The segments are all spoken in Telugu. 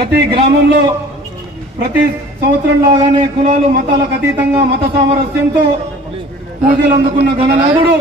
ప్రతి గ్రామంలో ప్రతి సంవత్సరం లాగానే కులాలు మతాలకు అతీతంగా మత సామరస్యంతో పూజలు అందుకున్న గణనాథుడు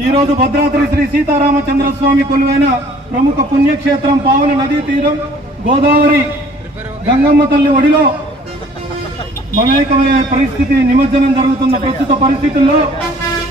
ఈరోజు భద్రాద్రి శ్రీ సీతారామచంద్ర స్వామి కొలువైన ప్రముఖ పుణ్యక్షేత్రం పావన నదీ తీరం గోదావరి గంగమ్మ తల్లి ఒడిలో మమేకమయ్యే పరిస్థితి నిమజ్జనం జరుగుతున్న ప్రస్తుత పరిస్థితుల్లో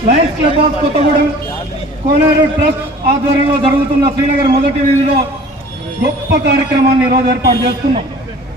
lions club of Kothagudem Koneru trust ఆధ్వర్యంలో జరుగుతున్న శ్రీనగర్ మొదటి వీధిలో గొప్ప కార్యక్రమాన్ని ఈరోజు ఏర్పాటు చేస్తున్నాం.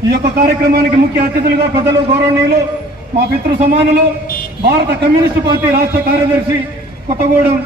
ఈ యొక్క కార్యక్రమానికి ముఖ్య అతిథులుగా పెద్దలు గౌరవనీయులు మా పితృ సమానులు భారత కమ్యూనిస్టు పార్టీ రాష్ట్ర కార్యదర్శి కొత్తగూడెం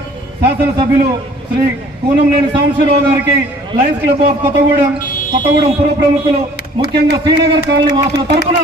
శాసనసభ్యులు శ్రీ కూనంనేని సాంబశివరావు గారికి lions club of Kothagudem Kothagudem పుర ప్రముఖులు ముఖ్యంగా శ్రీనగర్ కాలనీ వాసుల తరఫున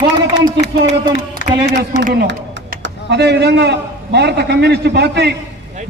స్వాగతం సుస్వాగతం తెలియజేసుకుంటున్నాం. అదేవిధంగా భారత కమ్యూనిస్టు పార్టీ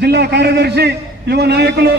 జిల్లా కార్యదర్శి యువ నాయకులు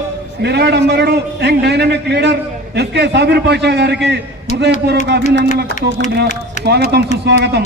నిరాడంబరుడు young dynamic leader SK Sabir Pasha గారికి హృదయపూర్వక అభినందనలతో కూడిన స్వాగతం సుస్వాగతం.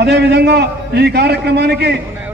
అదేవిధంగా ఈ కార్యక్రమానికి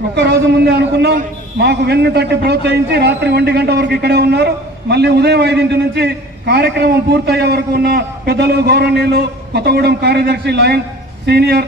ఒక్క రోజు ముందే అనుకున్నాం. మాకు వెన్ను తట్టి ప్రోత్సహించి రాత్రి ఒంటి గంట వరకు ఇక్కడే ఉన్నారు. మళ్ళీ ఉదయం ఐదింటి నుంచి కార్యక్రమం పూర్తయ్యే వరకు ఉన్న పెద్దలు గౌరవనీయులు కొత్తగూడెం కార్యదర్శి లయన్ సీనియర్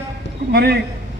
మరి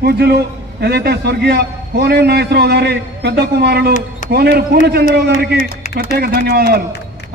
పూజ్యులు ఏదైతే స్వర్గీయ కోనేరు నాగేశ్వరరావు గారి పెద్ద కుమారులు కోనేరు పూర్ణచంద్రరావు గారికి ప్రత్యేక ధన్యవాదాలు.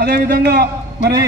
అదేవిధంగా మరి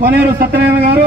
కోనేరు సత్యనారాయణ గారు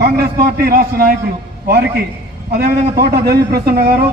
కాంగ్రెస్ పార్టీ రాష్ట్ర నాయకులు. వారికి అదేవిధంగా తోట దేవి ప్రసన్న గారు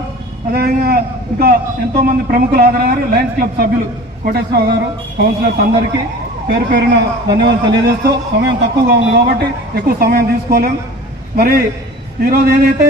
అదేవిధంగా ఇంకా ఎంతో మంది ప్రముఖులు హాజరయ్యారు. లయన్స్ క్లబ్ సభ్యులు కోటేశ్వరరావు గారు కౌన్సిలర్స్ అందరికీ పేరు పేరున ధన్యవాదాలు తెలియజేస్తూ సమయం తక్కువగా ఉంది కాబట్టి ఎక్కువ సమయం తీసుకోలేం. మరి ఈరోజు ఏదైతే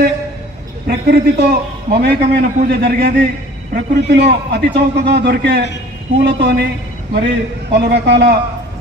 ప్రకృతితో మమేకమైన పూజ జరిగేది ప్రకృతిలో అతి చౌకగా దొరికే పూలతోని మరి పలు రకాల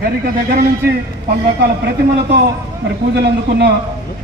గరిక దగ్గర నుంచి పలు రకాల ప్రతిమలతో మరి పూజలు అందుకున్న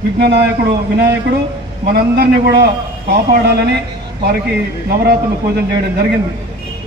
విఘ్ననాయకుడు వినాయకుడు మనందరినీ కూడా కాపాడాలని వారికి నవరాత్రులు పూజలు చేయడం జరిగింది.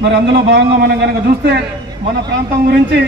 మరి అందులో భాగంగా మనం కనుక చూస్తే మన ప్రాంతం గురించి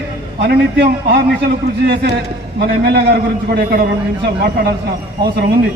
అనునిత్యం ఆరు నిమిషాలు కృషి చేసే మన ఎమ్మెల్యే గారి గురించి కూడా ఇక్కడ రెండు నిమిషాలు మాట్లాడాల్సిన అవసరం ఉంది.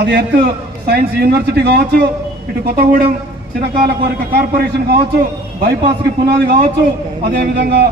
అది ఎర్త్ సైన్స్ యూనివర్సిటీ కావచ్చు ఇటు కొత్తగూడెం చిరకాల కోరిక కార్పొరేషన్ కావచ్చు బైపాస్కి పునాది కావచ్చు అదేవిధంగా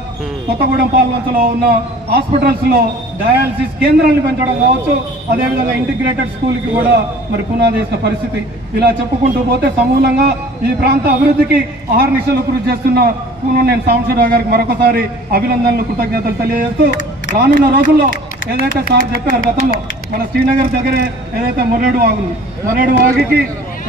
కొత్తగూడెం పాల్వంచలో ఉన్న హాస్పిటల్స్లో డయాలసిస్ కేంద్రాన్ని పెంచడం కావచ్చు అదేవిధంగా ఇంటిగ్రేటెడ్ స్కూల్కి కూడా మరి పునాది వేసిన పరిస్థితి. ఇలా చెప్పుకుంటూ పోతే సమూలంగా ఈ ప్రాంత అభివృద్ధికి ఆరు కృషి చేస్తున్న పూనం నేను సాంబశివరావు గారికి మరొకసారి అభినందనలు కృతజ్ఞతలు తెలియజేస్తూ రానున్న రోజుల్లో ఏదైతే సార్ చెప్పారు గతంలో మన శ్రీనగర్ దగ్గరే ఏదైతే మొరేడు వాగు ఉంది మొర్రేడు వాగికి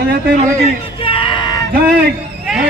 ఏదైతే మనకి జై జై.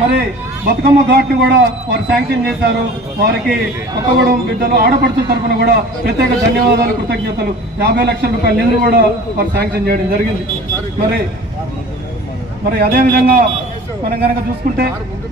మరి బతుకమ్మ ఘాట్ కూడా వారు శాంక్షన్ చేశారు. వారికి కొత్తగూడెం బిడ్డలు ఆడపడుతున్న తరఫున కూడా ప్రత్యేక ధన్యవాదాలు కృతజ్ఞతలు. యాభై లక్షల రూపాయల నిధులు కూడా వారు శాంక్షన్ చేయడం జరిగింది. మరి మరి అదేవిధంగా మనం కనుక చూసుకుంటే ముందు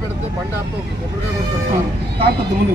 ముందు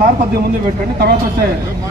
కార్ ముందు పెట్టండి. తర్వాత వచ్చే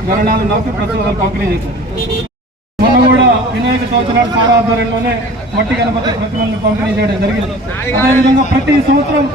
గణనాలు నాకు ప్రస్తుతాలు పంపిణీ చేశారు మొన్న కూడా వినాయక చవితినాడు సార్ ఆధ్వర్యంలోనే మట్టి గణపతి ప్రతిమలను పంపిణీ చేయడం జరిగింది. అదేవిధంగా ప్రతి సంవత్సరం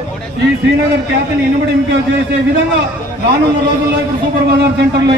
ఈ శ్రీనగర్ ఖ్యాతిని ఇనుమడింప చేసే విధంగా రానున్న రోజుల్లో ఇప్పుడు సూపర్ బజార్ సెంటర్లో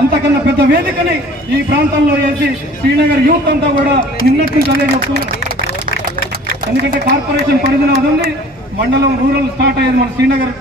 అంతకన్నా పెద్ద వేదికని ఈ ప్రాంతంలో వేసి శ్రీనగర్ యూత్ అంతా కూడా నిన్నటి నుంచి అదే చెప్తున్నారు. ఎందుకంటే కార్పొరేషన్ పరిధిలో అది ఉంది. మండలం రూరల్ స్టార్ట్ అయ్యేది మన శ్రీనగర్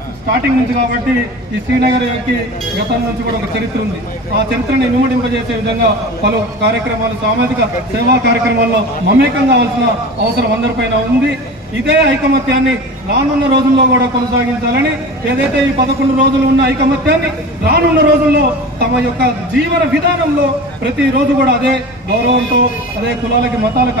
స్టార్టింగ్ నుంచి కాబట్టి ఈ శ్రీనగర్కి గతం నుంచి కూడా ఒక చరిత్ర ఉంది. ఆ చరిత్రని ఇనుమడింపజేసే విధంగా పలు కార్యక్రమాలు సామాజిక సేవా కార్యక్రమాల్లో మమేకం కావాల్సిన అవసరం అందరిపైన ఉంది. ఇదే ఐకమత్యాన్ని రానున్న రోజుల్లో కూడా కొనసాగించాలని ఏదైతే ఈ పదకొండు రోజులు ఉన్న ఐకమత్యాన్ని రానున్న రోజుల్లో తమ యొక్క జీవన విధానంలో ప్రతి రోజు కూడా అదే గౌరవంతో అదే కులాలకి మతాలకు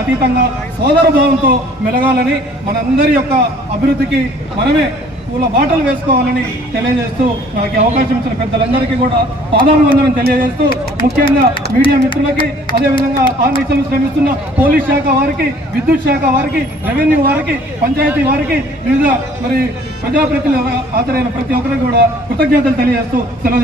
అతీతంగా సోదర భావంతో మెలగాలని మనందరి యొక్క అభివృద్ధికి మనమే పూల బాటలు వేసుకోవాలని తెలియజేస్తూ నాకు అవకాశం ఇచ్చిన పెద్దలందరికీ కూడా పాదాభివందనం తెలియజేస్తూ ముఖ్యంగా మీడియా మిత్రులకి అదేవిధంగా ఆర్నిసలు శ్రమిస్తున్న పోలీస్ శాఖ వారికి విద్యుత్ శాఖ వారికి రెవెన్యూ వారికి పంచాయతీ వారికి వివిధ మరి ప్రజాప్రతినిధులు హాజరైన ప్రతి ఒక్కరికి కూడా కృతజ్ఞతలు తెలియజేస్తూ సెలవు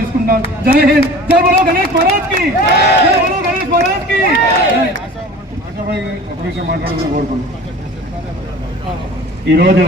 తీసుకుంటున్నాను. జై హింద్! జై బలో గణేష్ మహారాజ్కి! జై బలో గణేష్ మహారాజ్కి! మాట్లాడుతూ కోరుకుంటున్నాను ఈరోజు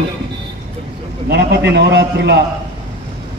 గణపతి నవరాత్రుల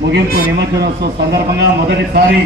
ముగింపు నిమజ్జనోత్సవం సందర్భంగా మొదటిసారి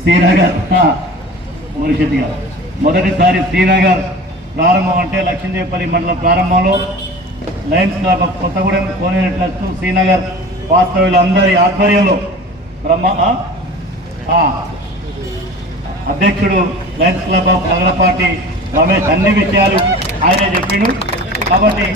శ్రీనగర్ మురిషిత్ గారు. మొదటిసారి శ్రీనగర్ ప్రారంభం అంటే లక్ష్మీదేవిపల్లి మండలం ప్రారంభంలో lions club of Kothagudem Koneru trust Srinagar వాస్తవ్యులందరి ఆధ్వర్యంలో బ్రహ్మ అధ్యక్షుడు lions club of Nagarapati Ramesh అన్ని విషయాలు ఆయనే చెప్పిండు. కాబట్టి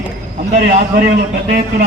అందరి ఆధ్వర్యంలో పెద్ద ఎత్తున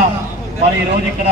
మరి ఈ రోజు ఇక్కడ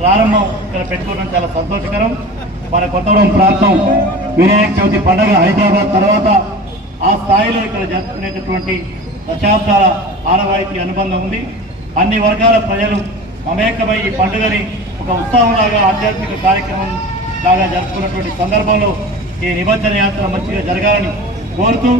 ప్రారంభం ఇక్కడ పెట్టుకోవడం చాలా సంతోషకరం. మన కొత్తగూడెం ప్రాంతం వినాయక చవితి పండుగ హైదరాబాద్ తర్వాత ఆ స్థాయిలో ఇక్కడ జరుపుకునేటటువంటి దశాబ్దాల ఆనవాయితీ అనుబంధం ఉంది. అన్ని వర్గాల ప్రజలు మమేకమై ఈ పండుగని ఒక ఉత్సాహంలాగా ఆధ్యాత్మిక కార్యక్రమం లాగా జరుపుకున్నటువంటి సందర్భంలో ఈ నిబంధన యాత్ర మంచిగా జరగాలని కోరుతూ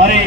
మరి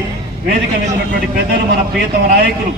వేదిక మీద ఉన్నటువంటి పెద్దలు మన ప్రియతమ నాయకులు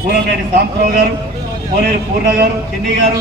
పూలంరెడ్డి సాంబరావు గారు కోనేరు పూర్ణ గారు చిన్ని గారు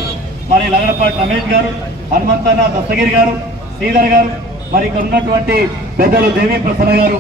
మరి లగడపాటి రమేష్ గారు హనుమంతన్న దస్తగిరి గారు శ్రీధర్ గారు మరి ఇక్కడ ఉన్నటువంటి పెద్దలు దేవి ప్రసన్న గారు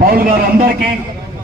పౌల్ గారు అందరికీ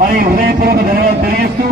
మరి హృదయపూర్వక ధన్యవాదాలు తెలియజేస్తూ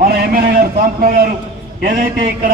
మన ఎమ్మెల్యే గారు సాంబరావు గారు ఏదైతే ఇక్కడ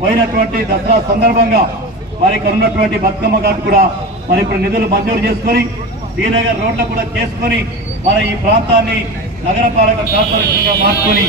పోయినటువంటి దసరా సందర్భంగా మరి ఇక్కడ ఉన్నటువంటి బతుకమ్మ ఘాట్ కూడా మరి ఇప్పుడు నిధులు మంజూరు చేసుకొని శ్రీనగర్ రోడ్లు కూడా చేసుకొని మన ఈ ప్రాంతాన్ని నగరపాలక కార్పొరేషన్గా మార్చుకొని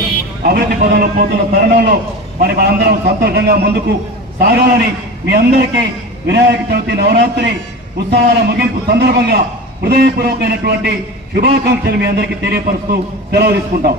అభివృద్ధి పదంలో పోతున్న తరుణంలో మరి మనందరం సంతోషంగా ముందుకు సాగాలని మీ అందరికీ వినాయక చవితి నవరాత్రి ఉత్సవాల ముగింపు సందర్భంగా హృదయపూర్వకమైనటువంటి శుభాకాంక్షలు మీ అందరికీ తెలియపరుస్తూ సెలవు తీసుకుంటాం.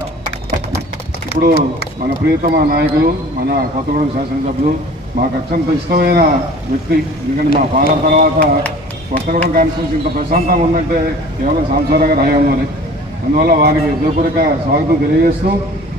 ఇప్పుడు మన ప్రియతమ నాయకులు మన కొత్తగూడెం శాసనసభ్యులు మాకు అత్యంత ఇష్టమైన వ్యక్తి ఎందుకంటే మా ఫాదర్ తర్వాత కొత్తగూడెం కాన్స్టిట్యూన్సీ ఇంత ప్రశాంతంగా ఉందంటే కేవలం సాంసార గారి అని అందువల్ల వారికి హృదయపూర్వక స్వాగతం తెలియజేస్తూ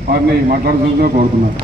వారిని మాట్లాడుతుందో కోరుతున్నాను.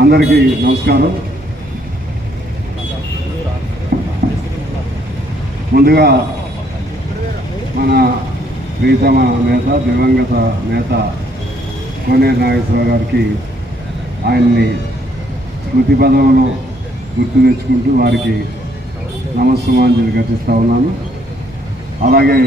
అందరికీ నమస్కారం. ముందుగా మన ప్రీతమ నేత దివంగత నేత కోనేరు నాగేశ్వరరావు గారికి ఆయన్ని స్మృతి పదవులు గుర్తు తెచ్చుకుంటూ వారికి నమస్సుమాంజలి ఘటిస్తూ ఉన్నాను. అలాగే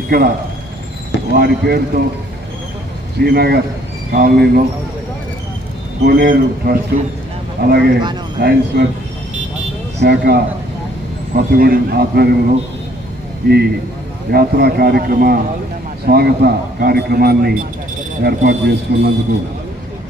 ఇక్కడ వారి పేరుతో శ్రీనగర్ కాలనీలో కోనేరు ట్రస్టు అలాగే లయన్స్ క్లబ్ శాఖ కొత్తగూడెం ఆధ్వర్యంలో ఈ యాత్రా కార్యక్రమ స్వాగత కార్యక్రమాన్ని ఏర్పాటు చేసుకున్నందుకు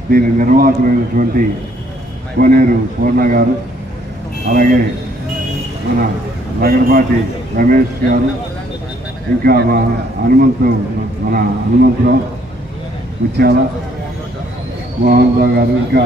దీని నిర్వాహకులైనటువంటి కోనేరు పూర్ణ గారు అలాగే మన నగరపాటి రమేష్ గారు ఇంకా మా హనుమంతు మన హనుమంతరావు ముత్యాల మోహన్ రావు గారు ఇంకా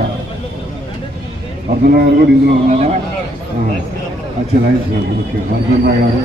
వర్ధన్ గారు కూడా ఇందులో ఉన్నారా. అచ్చా రైట్ సార్ ఓకే రావు గారు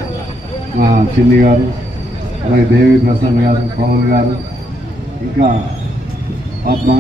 మా చిన్ని గారు అలాగే దేవి ప్రసన్న గారు పవన్ గారు ఇంకా పద్మ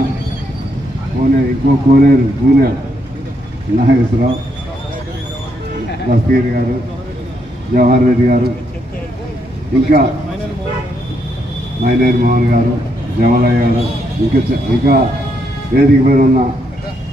కోనేరు ఇంకో కోనేరు జూనియర్ నాగేశ్వరరావు. బస్తీర్ గారు జవహర్ రెడ్డి గారు ఇంకా మైనేర్ మోహన్ గారు జవలయ్య గారు ఇంకా ఇంకా వేదిక మీద ఉన్న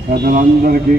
పెద్దలందరికీ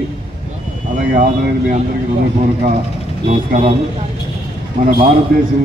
అలాగే ఆదరణ మీ అందరికీ హృదయపూర్వక నమస్కారాలు. మన భారతదేశం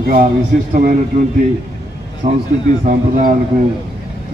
ఒక విశిష్టమైనటువంటి సంస్కృతి సాంప్రదాయాలకు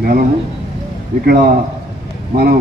నెలవు. ఇక్కడ మనం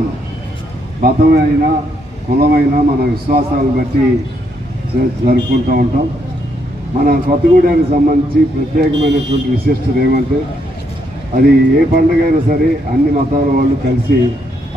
మతమైనా కులమైనా మన విశ్వాసాలను బట్టి జరుపుకుంటూ ఉంటాం. మన కొత్తగూడెనికి సంబంధించి ప్రత్యేకమైనటువంటి విశిష్టత ఏమంటే అది ఏ పండుగ అయినా సరే అన్ని మతాల వాళ్ళు కలిసి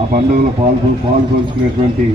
ఆ పండుగలో పాల్గొ పాల్పంచుకునేటువంటి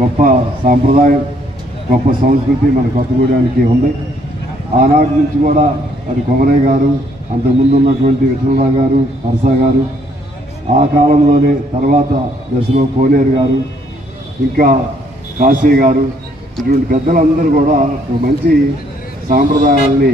గొప్ప సాంప్రదాయం గొప్ప సంస్కృతి మన కొత్తగూడెనికి ఉంది. ఆనాటి నుంచి కూడా అది కొమరయ్య గారు అంతకుముందు ఉన్నటువంటి విఠలరావు గారు హర్ష గారు ఆ కాలంలోనే తర్వాత దశలో కోనేరు గారు ఇంకా కాశీ గారు ఇటువంటి పెద్దలందరూ కూడా ఒక మంచి సాంప్రదాయాల్ని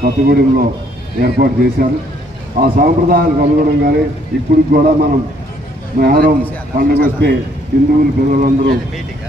కొత్తగూడెంలో ఏర్పాటు చేశారు. ఆ సాంప్రదాయాలకు అనుగుణంగానే ఇప్పుడు కూడా మనం మేహరం పండుగ వస్తే హిందువులు పిల్లలందరూ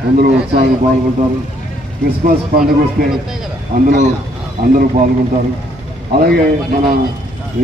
అందులో ఉత్సాహంగా పాల్గొంటారు. క్రిస్మస్ పండుగ వస్తే అందులో అందరూ పాల్గొంటారు. అలాగే మన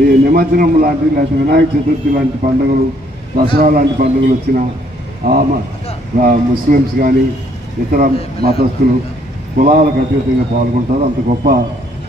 ఈ నిమజ్జనం లాంటి లేకపోతే వినాయక చతుర్థి లాంటి పండుగలు దసరా లాంటి పండుగలు వచ్చిన ముస్లిమ్స్ కానీ ఇతర మతస్థులు కులాలకు అతీతంగా పాల్గొంటారు. అంత గొప్ప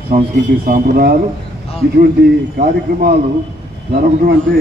సంస్కృతి సాంప్రదాయాలు. ఇటువంటి కార్యక్రమాలు జరపడం అంటే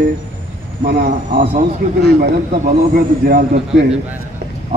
మన ఆ సంస్కృతిని మరింత బలోపేతం చేయాలి తప్పితే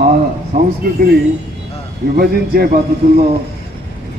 ఆ సంస్కృతిని విభజించే పద్ధతుల్లో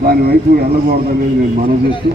దాని వైపు వెళ్ళకూడదనేది నేను మనం చేస్తూ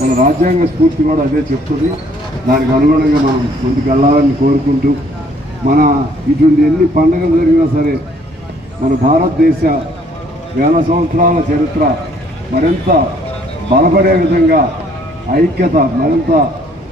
మన రాజ్యాంగ స్ఫూర్తి కూడా అదే చెప్తుంది. దానికి అనుగుణంగా మనం ముందుకు వెళ్ళాలని కోరుకుంటూ మన ఇటువంటి ఎన్ని పండుగలు జరిగినా సరే మన భారతదేశ వేల సంవత్సరాల చరిత్ర మరింత బలపడే విధంగా ఐక్యత మరింత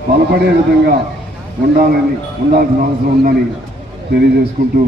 బలపడే విధంగా ఉండాలని ఉండాల్సిన అవసరం ఉందని తెలియజేసుకుంటూ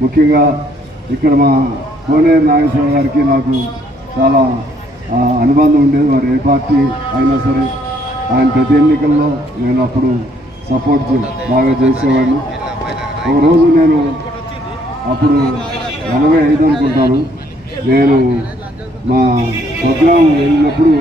ముఖ్యంగా ఇక్కడ మా కోనేరు నాగేశ్వర గారికి నాకు చాలా అనుబంధం ఉండేది. వారు ఏ పార్టీ అయినా సరే ఆయన ప్రతి ఎన్నికల్లో నేను అప్పుడు సపోర్ట్ చే- బాగా చేసేవాడిని. ఒకరోజు నేను అప్పుడు ఎనభై ఐదు అనుకుంటాను. నేను మా స్వగ్రామం వెళ్ళినప్పుడు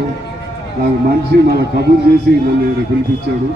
నాకు మనిషి మన కబుర్ చేసి నన్ను ఇక్కడ పిలిపించాడు.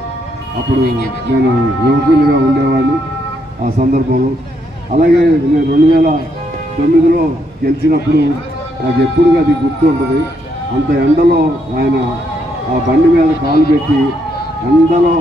అప్పుడు నేను యువకులుగా ఉండేవాడిని ఆ సందర్భంలో. అలాగే నేను రెండు వేల తొమ్మిదిలో గెలిచినప్పుడు నాకు ఎప్పుడు అది గుర్తుంటుంది. అంత ఎండలో ఆయన ఆ బండి మీద కాలు పెట్టి ఎండలో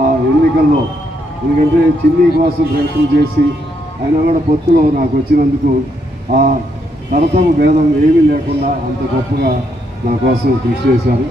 ఆ ఎన్నికల్లో ఎందుకంటే చిన్ని కోసం ప్రయత్నం చేసి ఆయన కూడా పొత్తులో నాకు వచ్చినందుకు ఆ తరతమ భేదం ఏమీ లేకుండా అంత గొప్పగా నా కోసం కృషి చేశారు.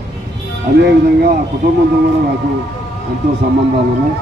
అదేవిధంగా ఆ కుటుంబంతో కూడా నాకు ఎంతో సంబంధాలు ఉన్నాయి.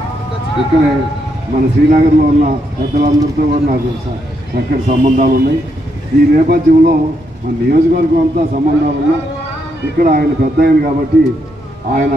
ఇక్కడే మన శ్రీనగర్లో ఉన్న పెద్దలందరితో కూడా నాకు చక్కటి సంబంధాలు ఉన్నాయి. ఈ నేపథ్యంలో మన నియోజకవర్గం అంతా సంబంధాలు ఉన్నాయి. ఇక్కడ ఆయన పెద్ద ఆయన కాబట్టి ఆయన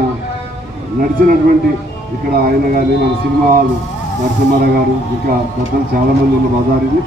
నడిచినటువంటి ఇక్కడ ఆయన కానీ మన సినిమాలు నరసింహారావు గారు ఇంకా పెద్దలు చాలామంది ఉన్న బజార్ ఇది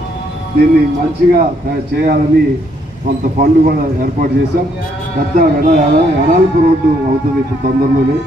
దీన్ని మంచిగా చేయాలని కొంత ఫండ్ కూడా ఏర్పాటు చేశాం. పెద్ద ఎడ ఎడ- రోడ్డు అవుతుంది ఇప్పుడు తొందరలోనే.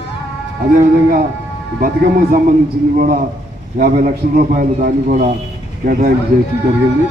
అదేవిధంగా బతుకమ్మకు సంబంధించింది కూడా యాభై లక్షల రూపాయలు దాన్ని కూడా కేటాయింపు చేయడం జరిగింది.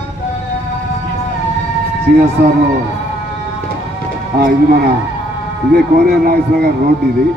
సిఎస్ఆర్లో ఇది మన ఇదే కోనేరు నాగేశ్వర గారి రోడ్డు ఇది.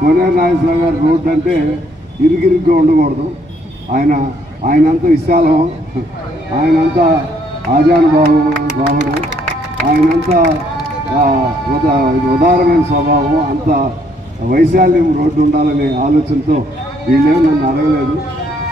కోనేరు నాగేశ్వర గారి రోడ్డు అంటే ఇరుగిరుగ్గా ఉండకూడదు. ఆయన ఆయనంతా విశాలం. ఆయనంతా ఆజానుభావం బావుడు ఆయనంతా ఆ, ఉదారమైన స్వభావం. అంత వైశాల్యం రోడ్డు ఉండాలనే ఆలోచనతో వీళ్ళేం నన్ను అడగలేదు.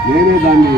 నేనే దాన్ని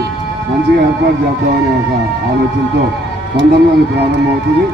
మంచిగా ఏర్పాటు చేద్దామనే ఒక ఆలోచనతో తొందరలోనే ప్రారంభమవుతుంది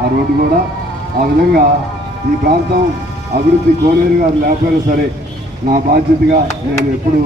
ఆ రోడ్డు కూడా. ఆ విధంగా ఈ ప్రాంతం అభివృద్ధి కోనేరు గారు లేకపోయినా సరే నా బాధ్యతగా నేను ఎప్పుడు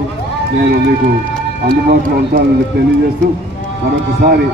నేను మీకు అందుబాటులో ఉంటానని తెలియజేస్తూ మరొకసారి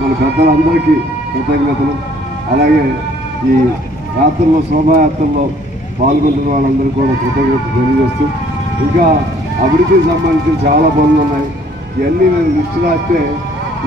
మన పెద్దలందరికీ కృతజ్ఞతలు. అలాగే ఈ యాత్రలో శోభాయాత్రలో పాల్గొంటున్న వాళ్ళందరూ కూడా కృతజ్ఞత తెలియజేస్తూ ఇంకా అభివృద్ధికి సంబంధించిన చాలా పనులు ఉన్నాయి. ఇవన్నీ నేను లిస్టు రాస్తే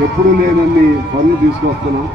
ఎప్పుడూ లేనన్ని పనులు తీసుకొస్తున్నాం.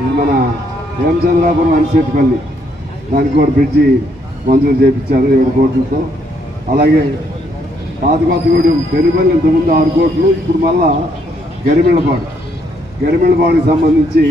ఇది మన హేమచంద్రాపురం అనిసేటిపల్లి దానికి కూడా బ్రిడ్జి మంజూరు చేయించారు ఏడు కోట్లతో. అలాగే పాతకొత్తగూడెం పెరుగుబడి ఇంతకుముందు ఆరు కోట్లు ఇప్పుడు మళ్ళా గరిమిళ్ళపాడు. గరిమిళ్ళపాడుకి సంబంధించి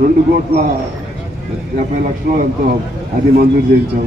రెండు కోట్ల డెబ్బై లక్షలు ఎంతో అది మంజూరు చేయించాం.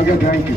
Okay thank you.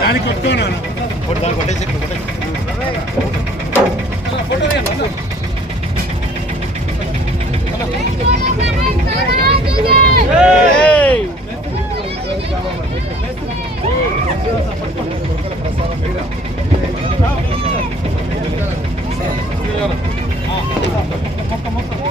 దానికి కొట్టుకున్నాను కొట్టాను కొట్టేసి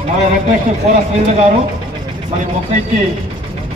మన రిక్వెస్ట్ కోర శ్రీధర్ గారు. మరి మొక్క ఇచ్చి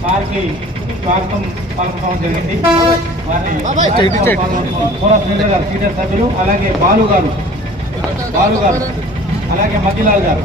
సార్కి స్వాగతం పలకడం జరిగింది. వారిని కోర శ్రీధర్ గారు సీనియర్ సభ్యులు అలాగే బాలు గారు. బాలు గారు అలాగే మతిలాల్ గారు.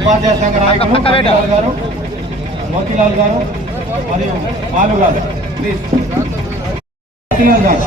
ఉపాధ్యాయ సంఘ నాయకులు మతిలాల్ గారు మోతిలాల్ గారు మరియు బాలు గారు. ప్లీజ్ మతిలాల్ గారు.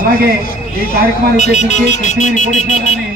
అలాగే ఈ కార్యక్రమాన్ని ఉద్దేశించి కృష్ణవేణి కోటేశ్వర గారిని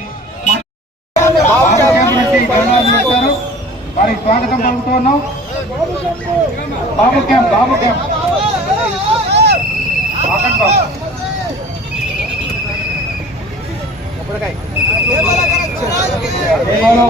ధన్యవాదాలు వారికి స్వాగతం పలుకుతూ ఉన్నాం. Babu camp Babu camp. జై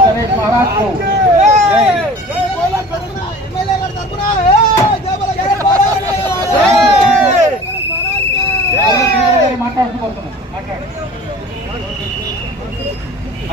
గణేష్ మహారాజ్కు జై. మాట్లాడుకోతున్నాం మాట్లాడు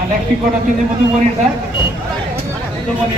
నెక్స్ట్ ఇంకోటి వచ్చింది ముందు పోనీ సార్ ముందు పోనీ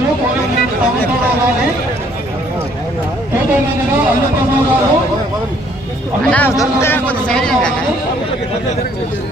గారి చేతుల మీదుగా అన్నప్రసాద్ గారు అన్న దొరికితే కొద్ది సైడ్ చేయండి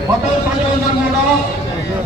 మొత్తం ప్రజలందరూ కూడా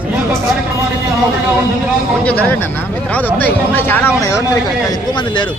ఈ యొక్క కార్యక్రమానికి హాజరుగా ఉంటుందిగా కొంచెం జరగండి అన్న మీ తర్వాత వస్తాయి ఉన్నాయి చాలా ఉన్నాయి ఎవరు ఇక్కడ ఎక్కువ మంది లేరు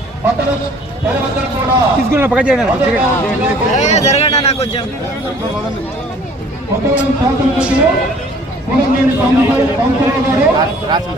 కూడా అరే జరగండి అన్న కొంచెం కొత్తగూడెం శాసనసభ్యులు కోనేరు గారు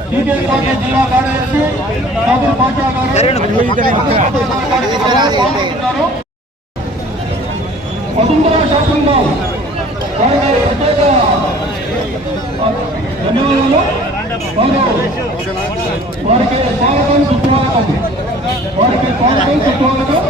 సిపిఎం పార్టీ జిల్లా కార్యదర్శి సాబుల్ పాషా గారు వసుంధర శాసనంలో ప్రత్యేక ధన్యవాదాలు. వారికి స్వాగతం సుస్వాగతం. వారికి స్వాగతం సుస్వాగతం.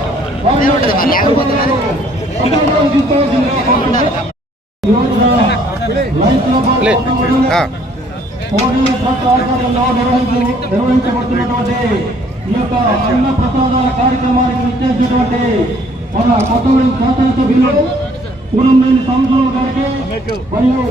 వారిని ఉంటుంది మరి, లేకపోతే తీసుకోవాల్సిందిగా కోరుతున్నాను. ఈ ఆధ్వర్యంలో నిర్వహించబడుతున్నటువంటి ఈ యొక్క అన్న ప్రసాదాల కార్యక్రమానికి ఇచ్చేసినటువంటి మన కొత్తగూడెం శాసనసభ్యులు పూనంనేని సంవత్సరం గారికి మరియు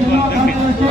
జిల్లా కార్యదర్శి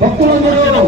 భక్తులందరూ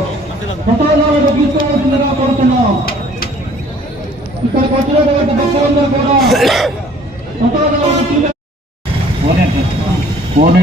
ప్రసాదాలను తీసుకోవాల్సిందిగా కోరుతున్నాం ఇక్కడికి వచ్చినటువంటి భక్తులందరూ కూడా ప్రసాదాలను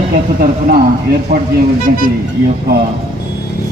ట్రస్ట్ తరఫున ఏర్పాటు చేయవలసినటువంటి ఈ యొక్క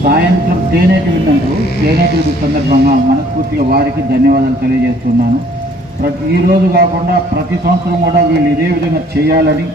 సాయంత్రం తేనేటి విన్నందుకు తేనేటి సందర్భంగా మనస్ఫూర్తిగా వారికి ధన్యవాదాలు తెలియజేస్తున్నాను. ప్రతి ఈరోజు కాకుండా ప్రతి సంవత్సరం కూడా వీళ్ళు ఇదే విధంగా చేయాలని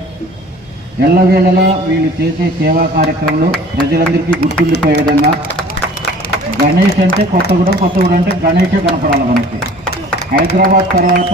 ఎల్లవేళలా వీళ్ళు చేసే సేవా కార్యక్రమంలో ప్రజలందరికీ గుర్తుండిపోయే విధంగా గణేష్ అంటే కొత్తగూడెం కొత్తగూడెం అంటే గణేషే కనపడాలి మనకి. హైదరాబాద్ తర్వాత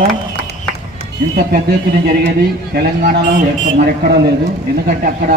ఇంత పెద్ద ఎత్తున జరిగేది తెలంగాణలో మరెక్కడా లేదు. ఎందుకంటే అక్కడ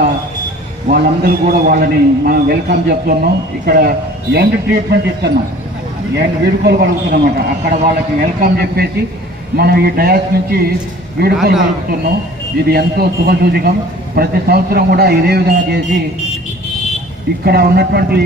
వాళ్ళందరూ కూడా వాళ్ళని మనం వెల్కమ్ చెప్తున్నాం. ఇక్కడ ఎండ్ ట్రీట్మెంట్ ఇస్తున్నాం. ఎండ్ వీడుకోలు కలుగుతున్నమాట. అక్కడ వాళ్ళకి వెల్కమ్ చెప్పేసి మనం ఈ డయాస్ నుంచి వీడుకోలు కలుగుతున్నాం. ఇది ఎంతో శుభసూచకం. ప్రతి సంవత్సరం కూడా ఇదే విధంగా చేసి ఇక్కడ ఉన్నటువంటి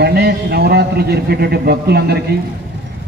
గణేష్ నవరాత్రులు జరిపేటువంటి భక్తులందరికీ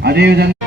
అదేవిధంగా